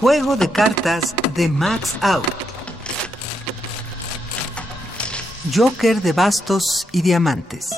Juego de cartas de Max Out. Joker de bastos y diamantes.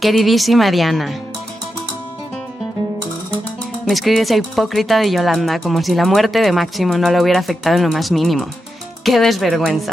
Queridísima Diana, me escribe esa hipócrita de Yolanda como si la muerte de Máximo no la hubiera afectado en lo más mínimo. ¡Qué desvergüenza!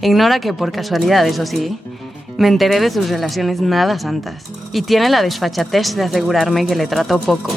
Ignora que por casualidad, eso sí, me enteré de sus relaciones nada santas y tiene la desfachatez de asegurarme que le trató poco.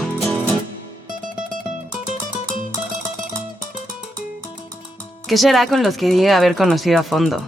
¿Qué será con los que diga haber conocido a fondo?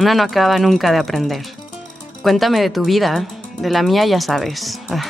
Una no acaba nunca de aprender. Cuéntame de tu vida, de la mía ya sabes. Ah.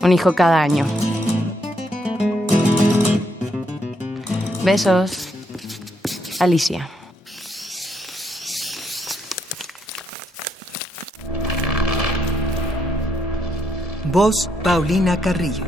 Un hijo cada año. Besos. Alicia. Voz Paulina Carrillo.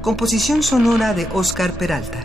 Composición sonora de Oscar Peralta.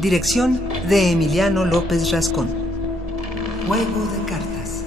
Dirección de Emiliano López Rascón. Juego de cartas.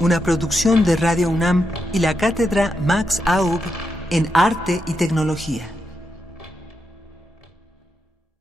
Una producción de Radio UNAM y la cátedra Max Aub en Arte y Tecnología.